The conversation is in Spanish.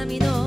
camino.